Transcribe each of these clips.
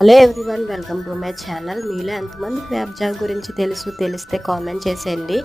Hello everyone welcome to my channel. మీలో ఎంతమంది వేపజావ గురించి తెలుసు తెలిస్తే కామెంట్ చేసేయండి.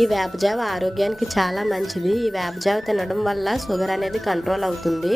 ఈ వేపజావ ఆరోగ్యానికి చాలా మంచిది. ఈ వేపజావ తినడం వల్ల షుగర్ అనేది కంట్రోల్ అవుతుంది.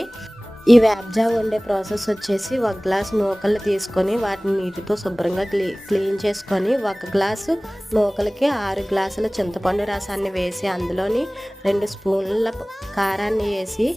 ఈ వేపజావ వండే ప్రాసెస్ వచ్చేసి ఒక గ్లాస్ నూకలు తీసుకొని వాటిని నీటితో శుభ్రంగా క్లీ క్లీన్ చేసుకొని ఒక గ్లాసు నూకలకి ఆరు గ్లాసుల చింతపండు రసాన్ని వేసి అందులోని రెండు స్పూన్ల కారాన్ని వేసి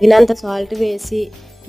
తగినంత సాల్ట్ వేసి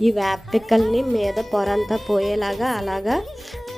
ఈ వేప పిక్కల్ని మీద పొరంతా పోయేలాగా అలాగా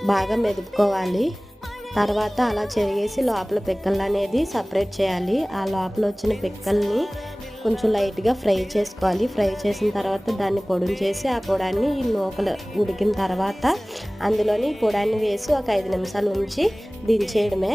బాగా మెదుపుకోవాలి. తర్వాత అలా చెరిగేసి లోపల పిక్కలు అనేది సపరేట్ చేయాలి. ఆ లోపల వచ్చిన పిక్కల్ని కొంచెం లైట్గా ఫ్రై చేసుకోవాలి. ఫ్రై చేసిన తర్వాత దాన్ని పొడిని చేసి ఆ పొడాన్ని ఈ నూకలు ఉడికిన తర్వాత అందులోని ఈ పొడాన్ని వేసి ఒక ఐదు నిమిషాలు ఉంచి దించేయడమే.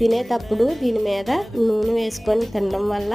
తినేటప్పుడు దీని మీద నూనె వేసుకొని తినడం వల్ల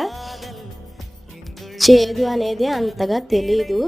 చేదు అనేది అంతగా తెలీదు.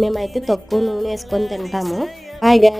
మేమైతే తక్కువ నూనె వేసుకొని తింటాము. హాయ్